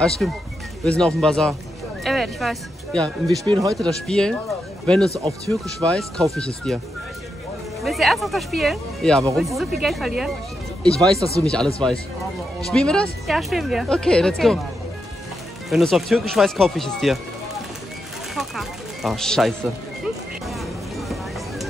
Aşkım, wir sind auf dem Bazar. Evet, ich weiß. Ja, und wir spielen heute das Spiel. Wenn du es auf Türkisch weißt, kaufe ich es dir. Willst du ernsthaft das spielen? Ja, warum? Willst du so viel Geld verlieren? Ich weiß, dass du nicht alles weißt. Spielen wir das? Ja, spielen wir. Okay, let's Okay. go. Wenn du es auf Türkisch weißt, kaufe ich es dir. Coca. Ah, scheiße.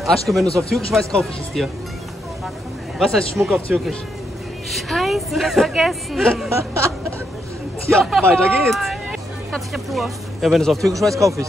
Aşkım, wenn du es auf Türkisch weißt, kaufe ich es dir. Was heißt Schmuck auf Türkisch? Scheiße, ich hab's vergessen. Ja, weiter geht's. Schatz, ich hab Durst. Ja, wenn du es auf Türkisch weißt, kaufe ich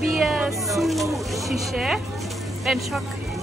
Bir su şişe. Ben çok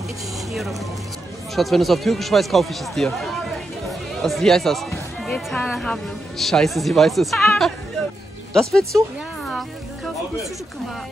içiyorum. Schatz, wenn du es auf Türkisch weißt, kaufe ich es dir. Was, wie heißt das? Bir tane havlu. Scheiße, sie weiß es. Das willst du? Ya, kafa bu çocuk ama.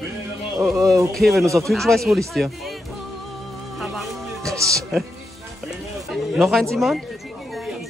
Okay, wenn du es auf Türkisch weißt, hole ich es dir. Noch eins, Iman?